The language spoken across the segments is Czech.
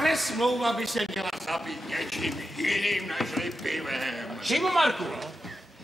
Tahle smlouva by se měla zabít něčím jiným než pivem. Čím, Marku?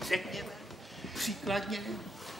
Řekněme příkladně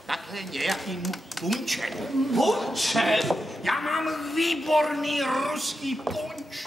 takhle nějakým punčem. Punčem? Já mám výborný ruský punč.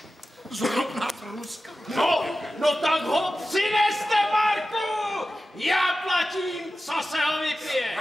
Zrovna z Ruska. No, no tak ho přineste, Marku! Já platím, co se ho vypije.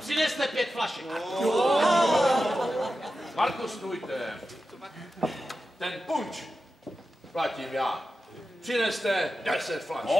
Přineste pět flašek. Marku, stůjte. Ten punč platím já. Přineste deset flašek.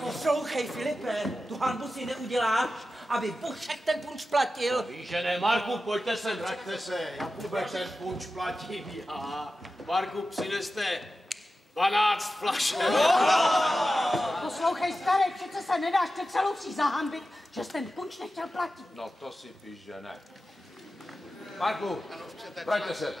Poslouchej, Filipe, tu hanbu si neuděláš, aby Bošek ten punč platil. Víš, že ne, Marku, pojďte sem, vraťte se. Jakube, ten punč platím já. Marku, přineste 12 flašek. Poslouchej, starý, přece se nedáš před celou vší zahambit, že jsi ten punč nechtěl platit. No to si píš, že ne. Marku, vraťte se.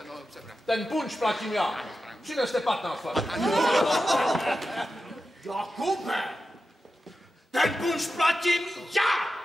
Ten punč platím já. Přineste 15 flašek. Jakube, ten punč platím já.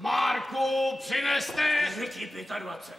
Marku, přineste... Řekni 25.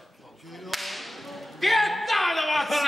25!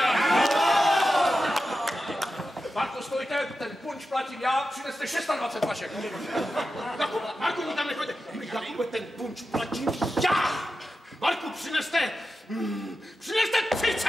Marku, stojte, ten punč platím já, přineste 26 flašek. Jakub, Marku, tam nechoďte. Jakube, ten punč platím já. Marku, přineste... Mm, přineste 30!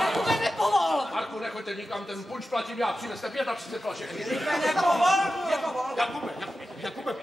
Jakube, nepovol! Marku, nechoďte nikam, ten punč platím já, přineste 35 flašek. Filipe, nepovol! Nepovol! Jakube, Jakube,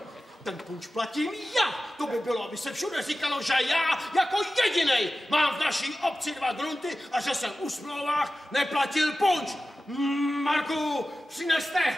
ten punč platím já. To by bylo, aby se všude říkalo, že já jako jedinej mám v naší obci dva grunty a že jsem u smlouvách neplatil punč. Mm, Marku, přineste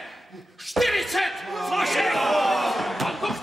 40 flašek!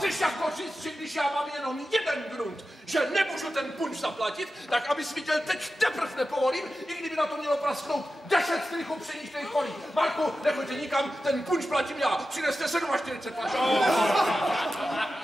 Chceš jako říct, že když já mám jenom jeden grunt, že nemůžu ten punč zaplatit, tak abys viděl, teď teprv nepovolím, i kdyby na to mělo prasknout 10 strychů přeničných kolí. Marku, nechoďte nikam, ten punč platím já. Přineste 47 flašek.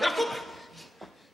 Jakube,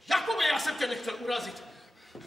Jakube, já jsem tě nechtěl urazit.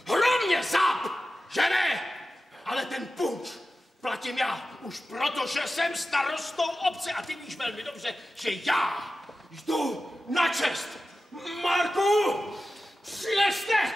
Hromně zap, že ne? Ale ten punč platím já, už protože jsem starostou obce a ty víš velmi dobře, že já jdu na čest. Marku, přineste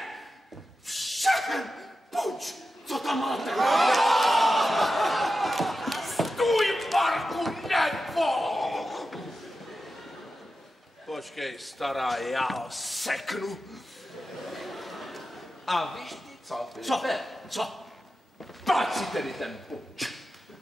všechen punč, co tam máte. Stůj, Marku, nebo! Počkej, stará, já ho seknu. A víš ty co? Co? Co? Plať si tedy ten punč.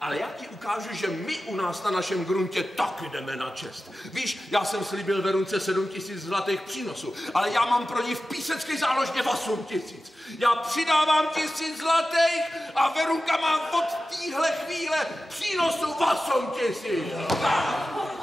Ale já ti ukážu, že my u nás na našem gruntě taky jdeme na čest. Víš, já jsem slíbil Verunce 7 tisíc zlatých přínosů, ale já mám pro ní v písecké záložně 8 tisíc. Já přidávám tisíc zlatých a Verunka má od téhle chvíle přínosu 8 tisíc.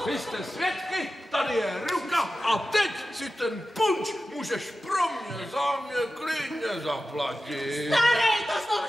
Vy jste svědky, tady je ruka a teď si ten punč můžeš pro mě, za mě klidně zaplatit. Starý, to udělal,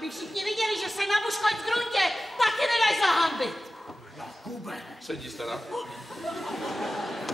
aby všichni viděli, že se na muškoň v gruntě taky nedáš zahambit. Jakube, Sedí stará.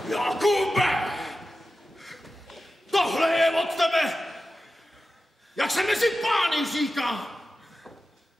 Jakube! Tohle je od tebe, jak se mezi pány říká,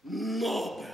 Nobel.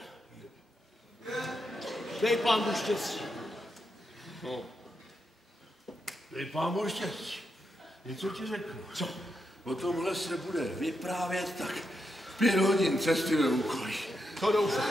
Dej pán mu štěstí. No. Dej pán mu štěstí. Něco ti řeknu. Co? O tomhle se bude vyprávět tak pět hodin cesty do úkolí. To doufám.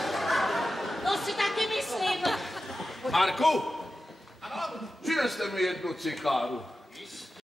To si taky myslím. Marku, přineste mi jednu cikáru.